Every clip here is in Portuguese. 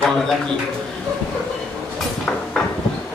Bora, daqui.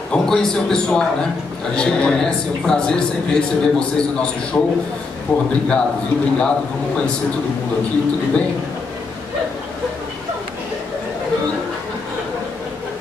Vamos conhecer o pessoal, né? A gente não conhece, é um prazer sempre receber vocês no nosso show. Porra, obrigado, viu? Obrigado. Vamos conhecer todo mundo aqui, tudo bem?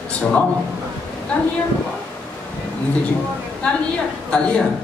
Seu nome? Thalia. Não entendi. Thalia. Thalia?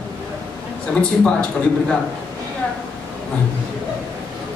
Você é muito simpática, viu? Obrigado.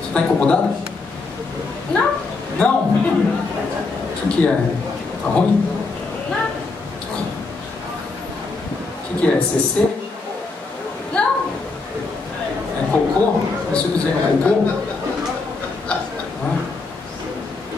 Você está incomodada? Não, Não? O que, que é? Tá ruim? não, O que, que é? CC? não. É cocô? Se eu fizer cocô? Ah.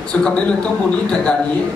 Seu cabelo é tão bonito, é Garnier?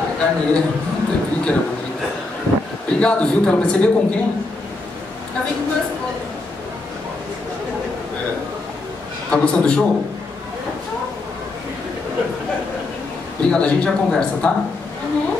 É Garnier. Eu vi que era bonito. Obrigado, viu? Pela perceber com quem? Eu vim com meu esposo. Tá gostando do show? Obrigado, a gente já conversa, tá? Uhum.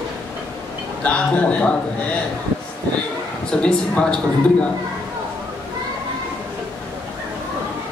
Dada, Incomodada. né? É. Estranho. Você é bem simpática, viu? Obrigado.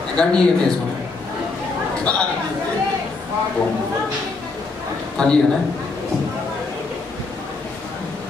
É Garnier mesmo. Cara, Bom. Thalia, né?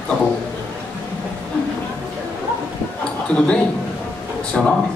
Tá bom. Tudo bem? Seu nome?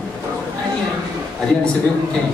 Ariane. Ariane, você veio com quem?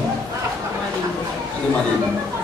Cadê o marido?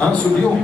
Hã? Subiu?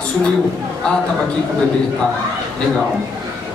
Sumiu. Ah, tava aqui com o bebê, tá. Legal.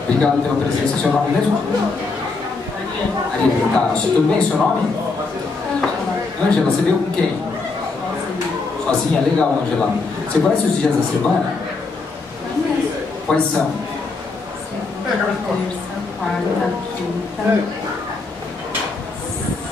Obrigado pela presença. Seu nome mesmo? Ariane. Tá. Tudo bem, seu nome? Ângela, você veio com quem? Sozinha? Legal, Ângela. Você conhece os dias da semana? Quais são? Segunda, terça, quarta, quinta,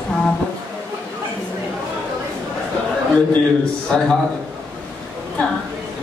sábado. Meu Deus. Tá errado.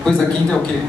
Depois da quinta é o quê?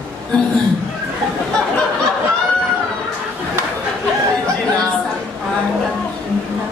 De nada. Quarta, quinta,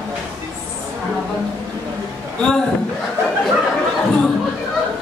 sábado.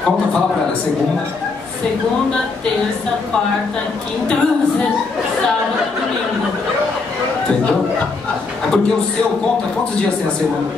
Conta, fala pra ela. Segunda. Segunda, terça, quarta, quinta, sábado, domingo. Entendeu? É porque o seu conta quantos dias tem a semana?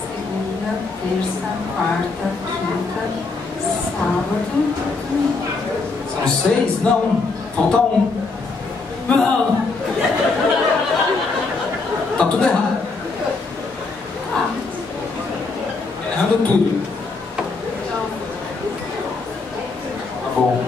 Segunda, terça, quarta, quinta, sábado, domingo. Seis? Não. Falta um. Não. Tá tudo errado. Errando tudo. Tá bom.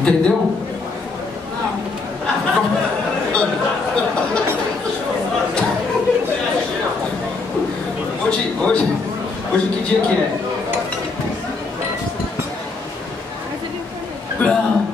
Entendeu? Hoje, hoje, hoje que dia que é? Não.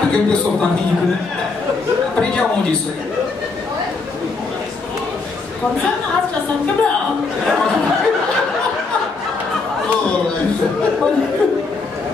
Porque o pessoal tá rindo, né? Aprende aonde isso aí? Quando você nasce, já sabe que não.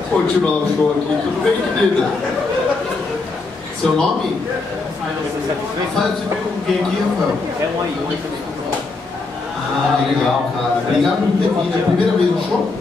Continuar o show aqui. Tudo bem, querida? Seu nome? Rafael, você veio com quem aqui, Rafael? É um aí, Ah, legal, cara. Obrigado por ter vindo. É a primeira vez no show?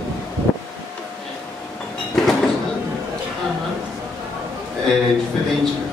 É diferente, né?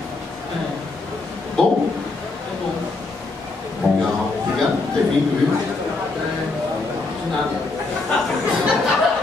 Bom? Legal. Obrigado por ter vindo, viu? De nada.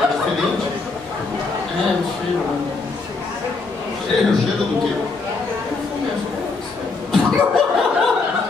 É diferente? É, o cheiro. Cheiro, cheiro do quê?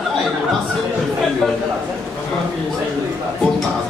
Ah, eu passei o perfil. Botado.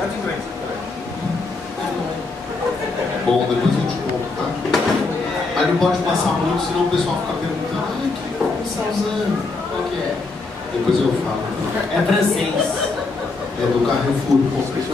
Bom, depois eu te conto, tá? Mas não pode passar muito, senão o pessoal fica perguntando, ai, que como você está usando? Qual que é? Depois eu falo. É francês. É do Carrefour, comprei.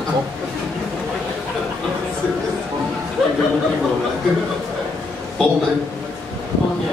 Bom, né? Qual que é?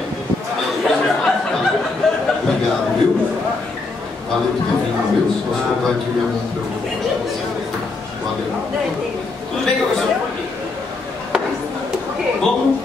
Obrigado, viu? Valeu por ter vindo, viu? Só soltar aqui minha mão pra eu Valeu. Tudo bem, professor? Bom,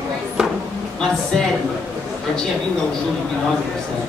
Marcelo, já tinha vindo um show de hipnose, Marcelo?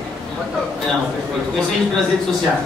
Não, perfeito. Conheci a gente pelas redes sociais.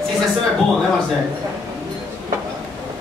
A sensação é boa, né, Marcelo?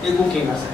Veio com quem, Marcelo?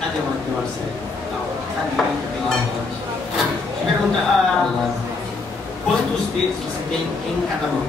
Cadê o Cadê o Marcelo? Tá, tá bem, tá bem. Deixa eu perguntar, ah, quantos dedos você tem em cada mão?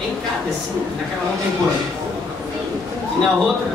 Em cada, assim, naquela mão tem quanto? E na outra?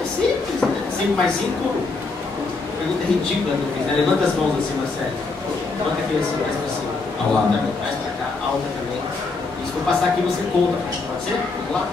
É simples, né? 5 mais 5. Pergunta ridícula que eu fiz. né? Levanta as mãos assim, Marcelo. Levanta aqui assim, mais pra cima. A Olá. outra, mais pra cá, a outra também. Isso que eu passar aqui você conta. Pode ser? Vamos lá?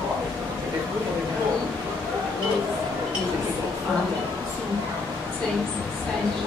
quatro, cinco, seis, sete,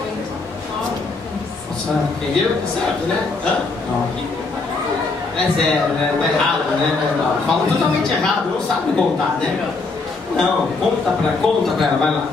oito, nove, dez. Certo? Entendeu? Tá certo, né? Hã? Não. É zero, né? Tá errado, né? Fala totalmente errado, não sabe contar, né? Não, conta pra, conta pra ela, vai lá.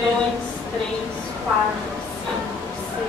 Dois, três, quatro, cinco,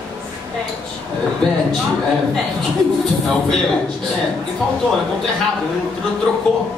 seis, sete. É, Beth, é. Sete. É o. Beth. É, e faltou, né? Contou errado, né? Tro- trocou.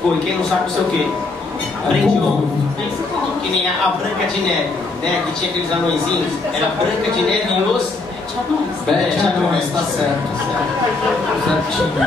Pô, e quem não sabe o seu quê? Aprende o Que nem a, a Branca de Neve, né? Que tinha aqueles anõezinhos. Era Branca de Neve e os... Sete anões. Beth Anões, tá certo. Certinho.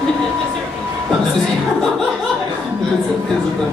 Com certeza também.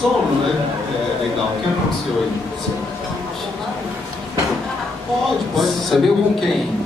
Sono, né? É legal. O que aconteceu aí? Pode, pode. Você veio com quem?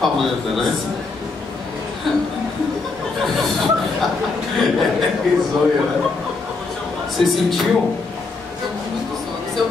Amanda, né? É risonha, né? Você sentiu? Se um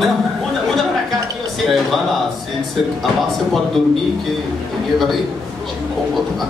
Não. Muda, muda pra cá que eu sei. É, vai lá. Se você, lá você pode dormir que ninguém vai te incomodar.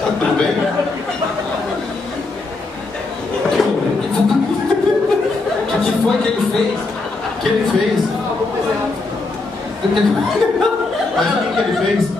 Tá tudo bem? O que foi que ele fez? O que ele fez? Mas o que, que ele fez?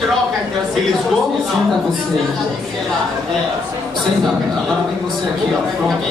Troca então, assim. Ele escova? Senta você. Lá, é. Senta. Agora vem você aqui, ó. Pronto.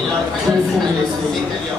Perfume. Senta ali, ó.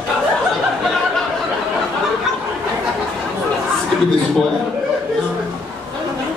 Você me deixou?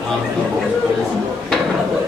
Ah, tá bom. Tá bom.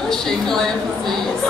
Eu achei que ela ia fazer isso.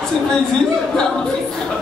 Você fez isso? Não, não fiz não.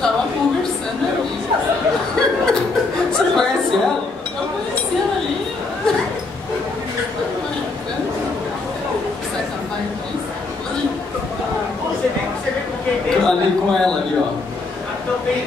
Tava conversando ali. Você conhece ela? Eu conheci ela ali. Você é capaz disso? Você vê, você vê com quem tem. Ali com ela ali, ó.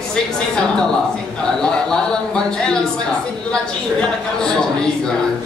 Senta, senta Senta lá. Senta Lá, lá ela não vai te Ela não vai beliscar. ser do ladinho dela que ela não vai Sua amiga, beliscar. né?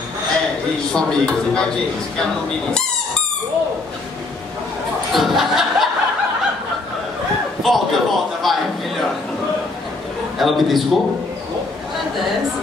É, isso. Sua amiga, Você não vai vai isso, que ela não belisca. Volta, volta, vai, melhor. Ela me discou? Ela desce.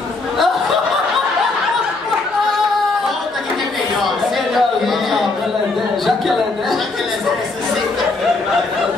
Volta que é melhor. É Senta aqui. é dela. Já que ela é Já dela, que ela é dessa, senta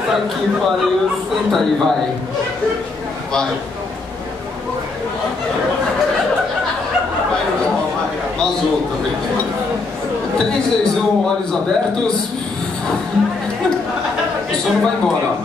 tá aqui, pariu. Senta aí, vai. Vai. Vai, João, vai. Vazou também. 3, 2, 1, olhos abertos. O sono vai embora,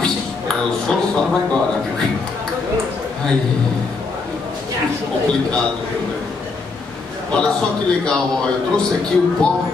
O sono só vai embora. Ai. complicado? Olha só que legal, ó. Eu trouxe aqui um pó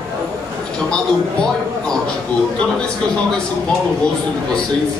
chamado pó hipnótico. Toda vez que eu jogo esse pó no rosto de vocês,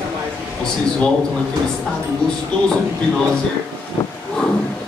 vocês voltam naquele estado gostoso de hipnose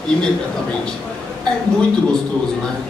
imediatamente. É muito gostoso, né?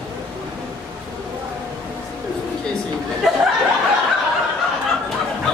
Que é isso aí?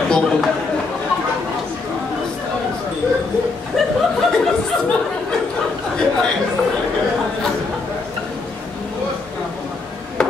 Bom,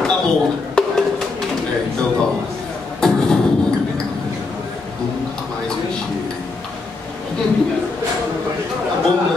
tá bom, né? É, então tá. bom. Nunca mais mexer. Tá bom, né?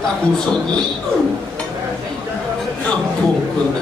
Tá com soninho? Pouco, né?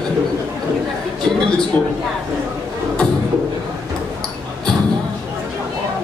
Quem liscou?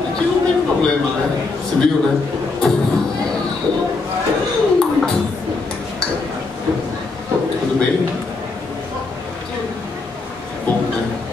Aqui não tem problema, né? Você viu, né? Tudo bem? Bom, né?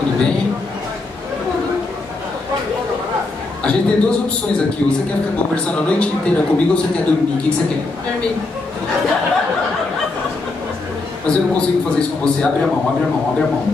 Tudo bem? A gente tem duas opções aqui. Você quer ficar conversando a noite inteira comigo ou você quer dormir? O que você quer? Dormir. Mas eu não consigo fazer isso com você. Abre a mão, abre a mão, abre a mão.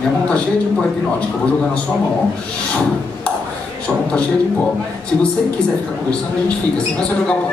Minha mão tá cheia de pó hipnótico. Eu vou jogar na sua mão, ó. Sua mão tá cheia de pó. Se você quiser ficar conversando, a gente fica. Senão é só jogar pó.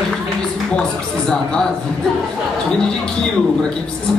A gente vende esse pó se precisar, tá? A gente vende de quilo pra quem precisa.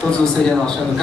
Todos vocês relaxando.